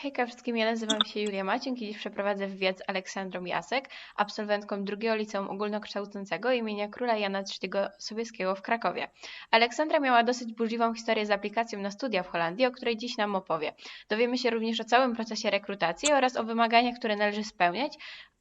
Hejka wszystkim, ja nazywam się Julia Maciek i dziś przeprowadzę wywiad z Aleksandrą Jasek, absolwentką drugiego liceum ogólnokształcącego imienia króla Jana III Sobieskiego w Krakowie. Aleksandra miała dosyć burzliwą historię z aplikacją na studia w Holandii, o której dziś nam opowie. Dowiemy się również o całym procesie rekrutacji oraz o wymaganiach, które należy spełniać,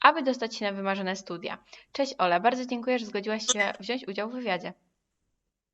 aby dostać się na wymarzone studia. Cześć Ola, bardzo dziękuję, że zgodziłaś się wziąć udział w wywiadzie.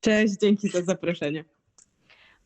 Cześć, dzięki za zaproszenie.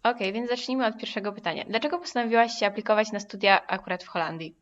Okej, więc zacznijmy od pierwszego pytania. Dlaczego postanowiłaś się aplikować na studia akurat w Holandii?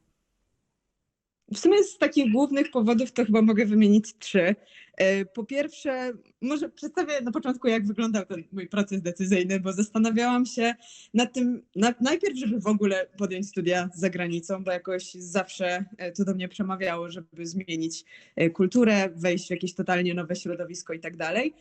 W sumie z takich głównych powodów to chyba mogę wymienić trzy. E, Po pierwsze, może przedstawię na początku, jak wyglądał ten mój proces decyzyjny, bo zastanawiałam się nad tym na, najpierw, żeby w ogóle podjąć studia za granicą, bo jakoś zawsze e, to do mnie przemawiało, żeby zmienić e, kulturę, wejść w jakieś totalnie nowe środowisko i tak dalej.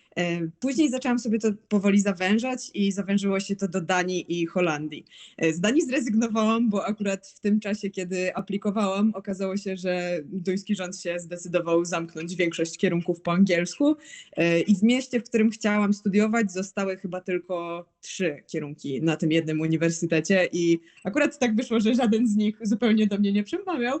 Później zaczęłam sobie to powoli zawężać i zawężyło się to do Danii i Holandii. E, Z Danii zrezygnowałam, bo akurat w tym czasie, kiedy aplikowałam, okazało się, że duński rząd się zdecydował zamknąć większość kierunków po angielsku E, i w mieście, w którym chciałam studiować, zostały chyba tylko trzy kierunki na tym jednym uniwersytecie i akurat tak wyszło, że żaden z nich zupełnie do mnie nie przemawiał,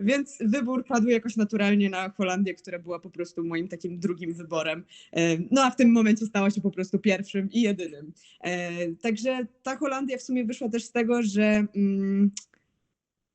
więc wybór padł jakoś naturalnie na Holandię, która była po prostu moim takim drugim wyborem. E, No w tym momencie stała się po prostu pierwszym i jedynym. E, Także ta Holandia w sumie wyszła też z tego, że mm,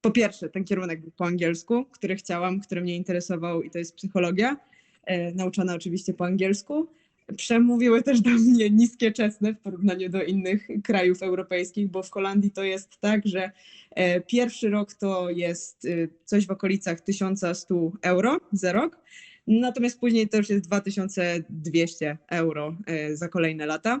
po pierwsze ten kierunek był po angielsku, który chciałam, który mnie interesował i to jest psychologia, e, nauczana oczywiście po angielsku. Przemówiły też do mnie niskie czesne w porównaniu do innych krajów europejskich, bo w Holandii to jest tak, że e, pierwszy rok to jest coś w okolicach 1100 euro za rok, natomiast później to już jest 2200 euro e, za kolejne lata.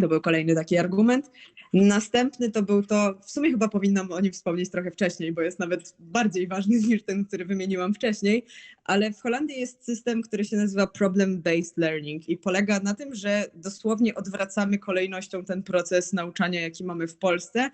To był kolejny taki argument. Następny to był to, w sumie chyba powinnam o nim wspomnieć trochę wcześniej, bo jest nawet bardziej ważny niż ten, który wymieniłam wcześniej, ale w Holandii jest system, który się nazywa Problem-Based Learning i polega na tym, że dosłownie odwracamy kolejnością ten proces nauczania, jaki mamy w Polsce.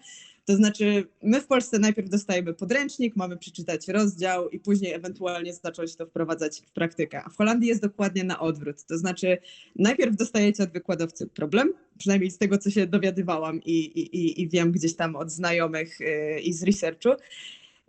To znaczy, my w Polsce najpierw dostajemy podręcznik, mamy przeczytać rozdział i później ewentualnie zacząć to wprowadzać w praktykę. A w Holandii jest dokładnie na odwrót. To znaczy, najpierw dostajecie od wykładowcy problem, przynajmniej z tego, co się dowiadywałam i, i, i- wiem gdzieś tam od znajomych yy, i z researchu.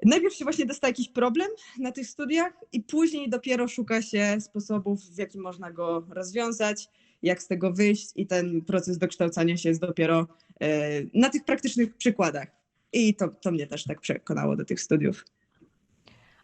Najpierw się właśnie dostaje jakiś problem na tych studiach i później dopiero szuka się sposobów, w jaki można go rozwiązać, jak z tego wyjść i ten proces dokształcania się jest dopiero na tych praktycznych przykładach. I to, to mnie też tak przekonało do tych studiów.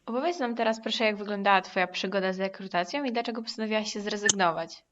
Opowiedz nam teraz proszę, jak wyglądała Twoja przygoda z rekrutacją i dlaczego postanowiłaś się zrezygnować?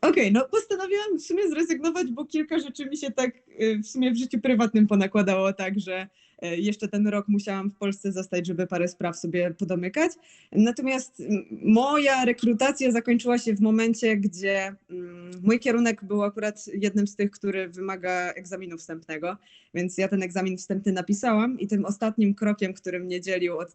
Okej, no postanowiłam w sumie zrezygnować, bo kilka rzeczy mi się tak y, w sumie w życiu prywatnym ponakładało, tak, że jeszcze ten rok musiałam w Polsce zostać, żeby parę spraw sobie podomykać. Natomiast moja rekrutacja zakończyła się w momencie, gdzie mm, mój kierunek był akurat jednym z tych, który wymaga egzaminu wstępnego, więc ja ten egzamin wstępny napisałam i tym ostatnim krokiem, który mnie dzielił od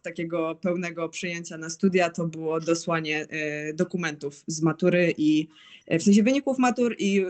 takiego pełnego przyjęcia na studia, to było dosłanie y, dokumentów z matury i w sensie wyników matur i,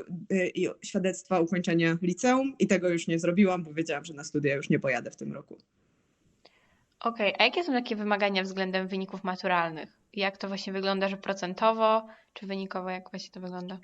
i świadectwa ukończenia liceum i tego już nie zrobiłam, bo wiedziałam, że na studia już nie pojadę w tym roku. Okej, a jakie są takie wymagania względem wyników maturalnych? Jak to właśnie wygląda, że procentowo czy wynikowo, jak właśnie to wygląda?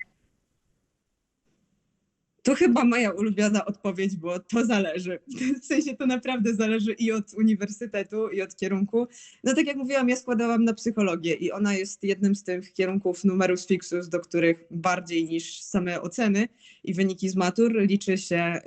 To chyba moja ulubiona odpowiedź, bo to zależy. W sensie to naprawdę zależy i od uniwersytetu, i od kierunku. No tak jak mówiłam, ja składałam na psychologię i ona jest jednym z tych kierunków numerus fixus, do których bardziej niż same oceny i wyniki z matur liczy się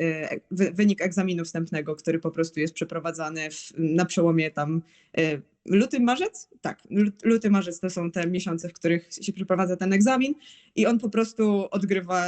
wy- wynik egzaminu wstępnego, który po prostu jest przeprowadzany w, na przełomie tam y, luty, marzec? Tak, lut- luty, marzec to są te miesiące, w których się przeprowadza ten egzamin i on po prostu odgrywa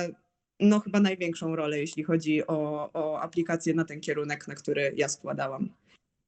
no chyba największą rolę, jeśli chodzi o, o aplikację na ten kierunek, na który ja składałam.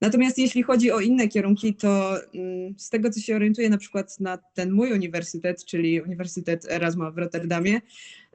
Natomiast jeśli chodzi o inne kierunki, to mm, z tego, co się orientuję na przykład na ten mój uniwersytet, czyli Uniwersytet Erasma w Rotterdamie,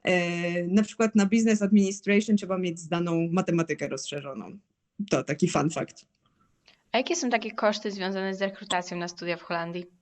e, na przykład na Business Administration trzeba mieć zdaną matematykę rozszerzoną. To taki fun fact. A jakie są takie koszty związane z rekrutacją na studia w Holandii?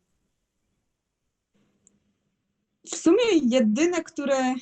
W sumie jedyne, które e,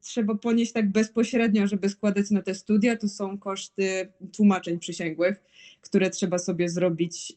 trzeba ponieść tak bezpośrednio, żeby składać na te studia, to są koszty tłumaczeń przysięgłych. które trzeba sobie zrobić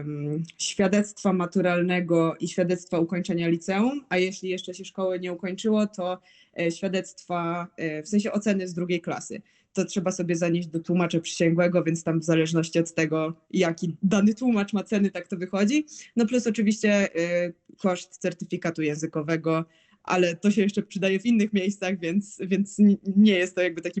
świadectwa maturalnego i świadectwa ukończenia liceum, a jeśli jeszcze się szkoły nie ukończyło, to e, świadectwa, e, w sensie oceny z drugiej klasy. To trzeba sobie zanieść do tłumacza przysięgłego, więc tam w zależności od tego, jaki dany tłumacz ma ceny, tak to wychodzi. No plus oczywiście e, koszt certyfikatu językowego, ale to się jeszcze przydaje w innych miejscach, więc, więc nie jest to jakby taki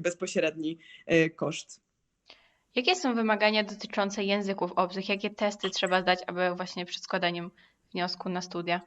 bezpośredni e, koszt. Jakie są wymagania dotyczące języków obcych? Jakie testy trzeba zdać, aby właśnie przed składaniem wniosku na studia?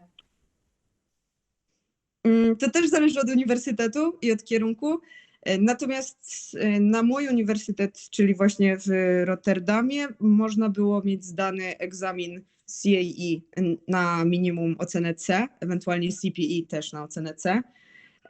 Mm, To też zależy od uniwersytetu i od kierunku. E, Natomiast e, na mój uniwersytet, czyli właśnie w Rotterdamie, można było mieć zdany egzamin CAE na minimum ocenę C, ewentualnie CPE też na ocenę C,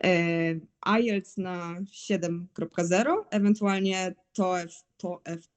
e, IELTS na 7.0, ewentualnie TOEFL, TOEFL,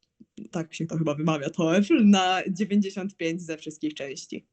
tak się to chyba wymawia, TOEFL na 95 ze wszystkich części.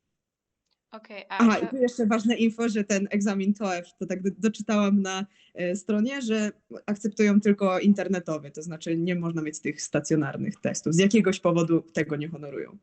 Okej, a Aha, i tu jeszcze ważne info, że ten egzamin TOEFL, to tak do, doczytałam na e, stronie, że akceptują tylko internetowy, to znaczy nie można mieć tych stacjonarnych testów. Z jakiegoś powodu tego nie honorują.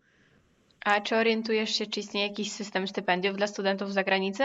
a czy orientujesz się, czy istnieje jakiś system stypendiów dla studentów z zagranicy?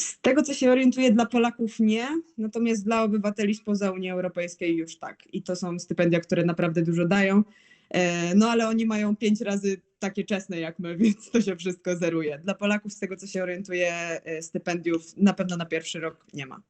Z tego, co się orientuję, dla Polaków nie, natomiast dla obywateli spoza Unii Europejskiej już tak. I to są stypendia, które naprawdę dużo dają. E, No ale oni mają pięć razy takie czesne jak my, więc to się wszystko zeruje. Dla Polaków, z tego, co się orientuję, e, stypendiów na pewno na pierwszy rok nie ma.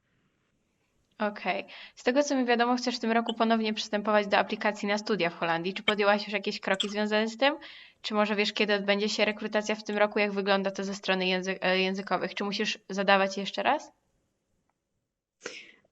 Okej. Z tego co mi wiadomo, chcesz w tym roku ponownie przystępować do aplikacji na studia w Holandii. Czy podjęłaś już jakieś kroki związane z tym? Czy może wiesz, kiedy odbędzie się rekrutacja w tym roku? Jak wygląda to ze strony e, językowych? Czy musisz zadawać jeszcze raz?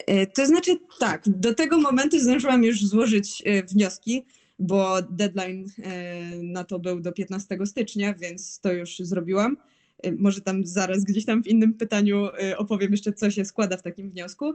E, To znaczy tak, do tego momentu zdążyłam już złożyć e, wnioski, bo deadline e, na to był do 15 stycznia, więc to już zrobiłam. E, Może tam zaraz gdzieś tam w innym pytaniu e, opowiem jeszcze, co się składa w takim wniosku.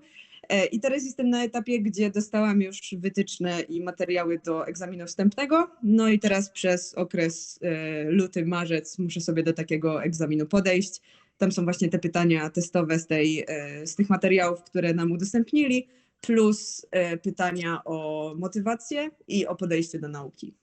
I teraz jestem na etapie, gdzie dostałam już wytyczne i materiały do egzaminu wstępnego. No i teraz przez okres luty, marzec muszę sobie do takiego egzaminu podejść. Tam są właśnie te pytania testowe z, tej, z tych materiałów, które nam udostępnili, plus e, pytania o motywację i o podejście do nauki.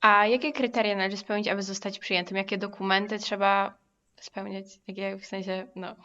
A jakie kryteria należy spełnić, aby zostać przyjętym? Jakie dokumenty trzeba spełniać? Jakie w sensie, no.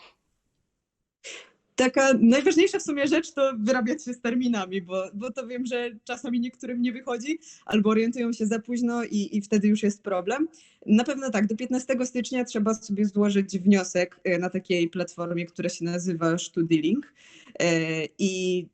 Taka najważniejsza w sumie rzecz to wyrabiać się z terminami, bo, bo to wiem, że czasami niektórym nie wychodzi albo orientują się za późno i, i wtedy już jest problem. Na pewno tak, do 15 stycznia trzeba sobie złożyć wniosek e, na takiej platformie, która się nazywa Studilink E, i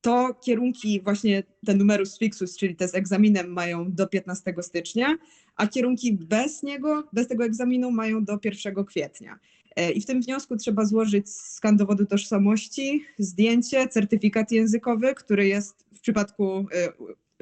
to kierunki właśnie te numerus fixus, czyli te z egzaminem mają do 15 stycznia, a kierunki bez niego, bez tego egzaminu mają do 1 kwietnia. E, I w tym wniosku trzeba złożyć skan dowodu tożsamości, zdjęcie, certyfikat językowy, który jest w przypadku, e,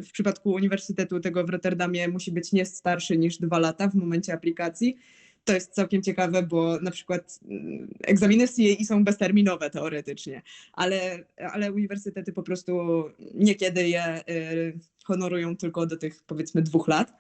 w przypadku Uniwersytetu tego w Rotterdamie musi być nie starszy niż dwa lata w momencie aplikacji. To jest całkiem ciekawe, bo na przykład mm, egzaminy w CAE są bezterminowe teoretycznie, ale, ale uniwersytety po prostu niekiedy je y, honorują tylko do tych powiedzmy dwóch lat.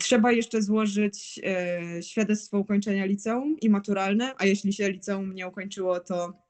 Trzeba jeszcze złożyć e, świadectwo ukończenia liceum i maturalne, a jeśli się liceum nie ukończyło, to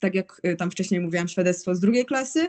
tak jak e, tam wcześniej mówiłam, świadectwo z drugiej klasy,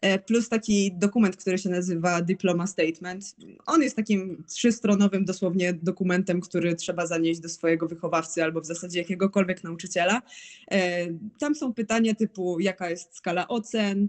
e, plus taki dokument, który się nazywa Diploma Statement. On jest takim trzystronowym dosłownie dokumentem, który trzeba zanieść do swojego wychowawcy albo w zasadzie jakiegokolwiek nauczyciela. Tam są pytania typu, jaka jest skala ocen,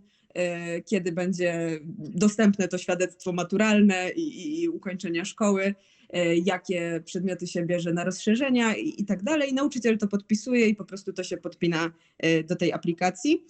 kiedy będzie dostępne to świadectwo maturalne i, i, i ukończenia szkoły, e, jakie przedmioty się bierze na rozszerzenia i, i tak dalej. Nauczyciel to podpisuje i po prostu to się podpina e, do tej aplikacji.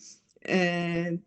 E,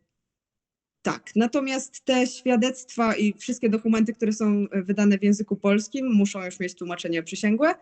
Tak, natomiast te świadectwa i wszystkie dokumenty, które są wydane w języku polskim, muszą już mieć tłumaczenie przysięgłe.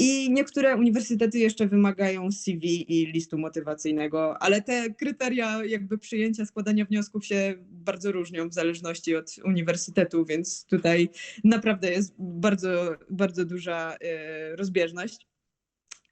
I niektóre uniwersytety jeszcze wymagają CV i listu motywacyjnego, ale te kryteria jakby przyjęcia, składania wniosków się bardzo różnią w zależności od uniwersytetu, więc tutaj naprawdę jest bardzo, bardzo duża e, rozbieżność.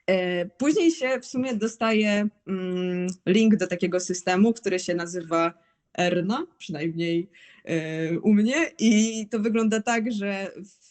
E, Później się w sumie dostaje mm, link do takiego systemu, który się nazywa ERNA, przynajmniej e, u mnie. I to wygląda tak, że w,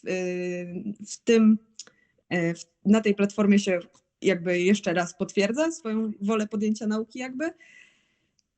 w tym na tej platformie się jakby jeszcze raz potwierdza swoją wolę podjęcia nauki jakby.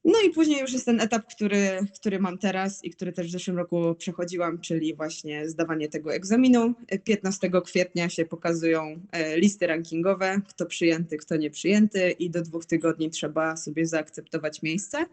No i później już jest ten etap, który, który mam teraz i który też w zeszłym roku przechodziłam, czyli właśnie zdawanie tego egzaminu. 15 kwietnia się pokazują e, listy rankingowe, kto przyjęty, kto nie przyjęty i do dwóch tygodni trzeba sobie zaakceptować miejsce.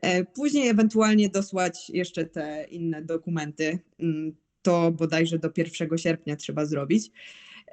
E, Później ewentualnie dosłać jeszcze te inne dokumenty. Mm, To bodajże do 1 sierpnia trzeba zrobić.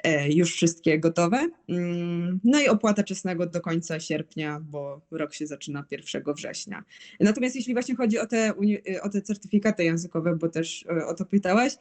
E, Już wszystkie gotowe. Mm, No i opłata czesnego do końca sierpnia, bo rok się zaczyna 1 września. Natomiast jeśli właśnie chodzi o te, uni- o te certyfikaty językowe, bo też e, o to pytałaś,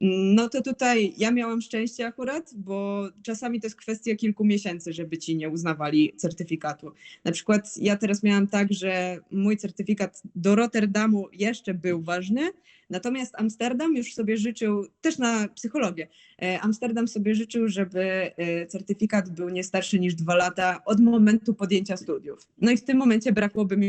no to tutaj ja miałam szczęście akurat, bo czasami to jest kwestia kilku miesięcy, żeby ci nie uznawali certyfikatu. Na przykład ja teraz miałam tak, że mój certyfikat do Rotterdamu jeszcze był ważny, natomiast Amsterdam już sobie życzył, też na psychologię, e, Amsterdam sobie życzył, żeby e, certyfikat był nie starszy niż dwa lata od momentu podjęcia studiów. No i w tym momencie brakłoby mi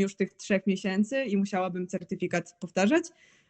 już tych trzech miesięcy i musiałabym certyfikat powtarzać.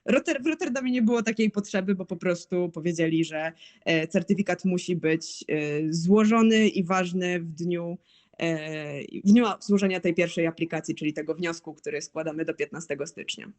Rotter- W Rotterdamie nie było takiej potrzeby, bo po prostu powiedzieli, że e, certyfikat musi być e, złożony i ważny w dniu, e, w dniu złożenia tej pierwszej aplikacji, czyli tego wniosku, który składamy do 15 stycznia.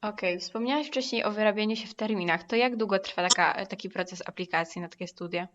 Okej, wspomniałaś wcześniej o wyrabianiu się w terminach. To jak długo trwa taka, taki proces aplikacji na takie studia?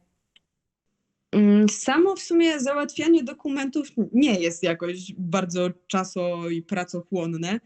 Mm, Samo w sumie załatwianie dokumentów nie jest jakoś bardzo czaso i pracochłonne.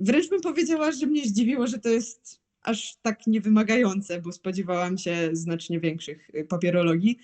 Wręcz bym powiedziała, że mnie zdziwiło, że to jest aż tak niewymagające, bo spodziewałam się znacznie większych y, papierologii.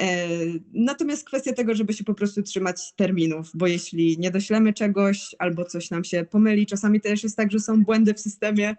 E, Natomiast kwestia tego, żeby się po prostu trzymać terminów, bo jeśli nie doślemy czegoś albo coś nam się pomyli, czasami też jest tak, że są błędy w systemie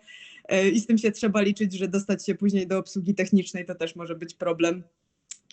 e, i z tym się trzeba liczyć, że dostać się później do obsługi technicznej to też może być problem.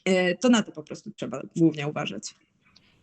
E, To na to po prostu trzeba głównie uważać.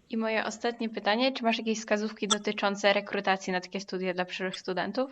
I moje ostatnie pytanie, czy masz jakieś wskazówki dotyczące rekrutacji na takie studia dla przyszłych studentów?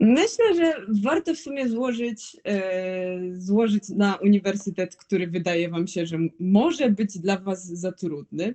Myślę, że warto w sumie złożyć, e, złożyć na uniwersytet, który wydaje Wam się, że może być dla Was za trudny,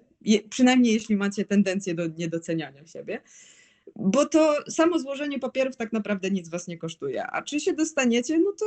przynajmniej jeśli macie tendencję do niedoceniania siebie, bo to samo złożenie papierów tak naprawdę nic Was nie kosztuje, a czy się dostaniecie, no to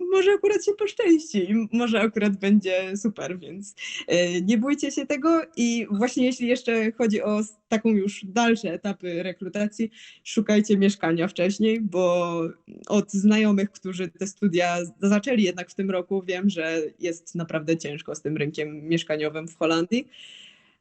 może akurat się poszczęści może akurat będzie super, więc e, nie bójcie się tego i właśnie jeśli jeszcze chodzi o taką już dalsze etapy rekrutacji, szukajcie mieszkania wcześniej, bo od znajomych, którzy te studia zaczęli jednak w tym roku, wiem, że jest naprawdę ciężko z tym rynkiem mieszkaniowym w Holandii.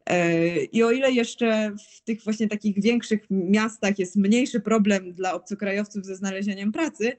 E, I o ile jeszcze w tych właśnie takich większych miastach jest mniejszy problem dla obcokrajowców ze znalezieniem pracy,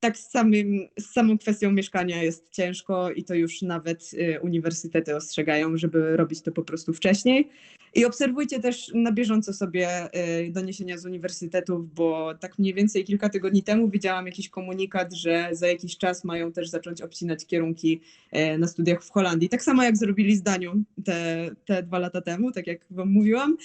tak z, samym, z samą kwestią mieszkania jest ciężko i to już nawet y, uniwersytety ostrzegają, żeby robić to po prostu wcześniej. I obserwujcie też na bieżąco sobie y, doniesienia z uniwersytetów, bo tak mniej więcej kilka tygodni temu widziałam jakiś komunikat, że za jakiś czas mają też zacząć obcinać kierunki y, na studiach w Holandii. Tak samo jak zrobili z Danią te, te dwa lata temu, tak jak wam mówiłam,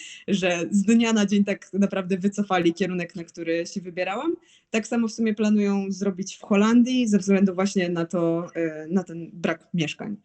że z dnia na dzień tak naprawdę wycofali kierunek, na który się wybierałam. Tak samo w sumie planują zrobić w Holandii ze względu właśnie na to, y, na ten brak mieszkań.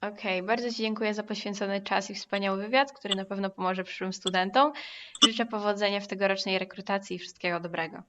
Okej, bardzo Ci dziękuję za poświęcony czas i wspaniały wywiad, który na pewno pomoże przyszłym studentom. Życzę powodzenia w tegorocznej rekrutacji i wszystkiego dobrego.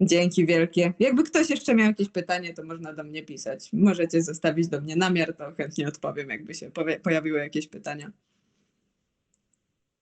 Dzięki wielkie. Jakby ktoś jeszcze miał jakieś pytanie, to można do mnie pisać. Możecie zostawić do mnie namiar, to chętnie odpowiem, jakby się pojawiły jakieś pytania.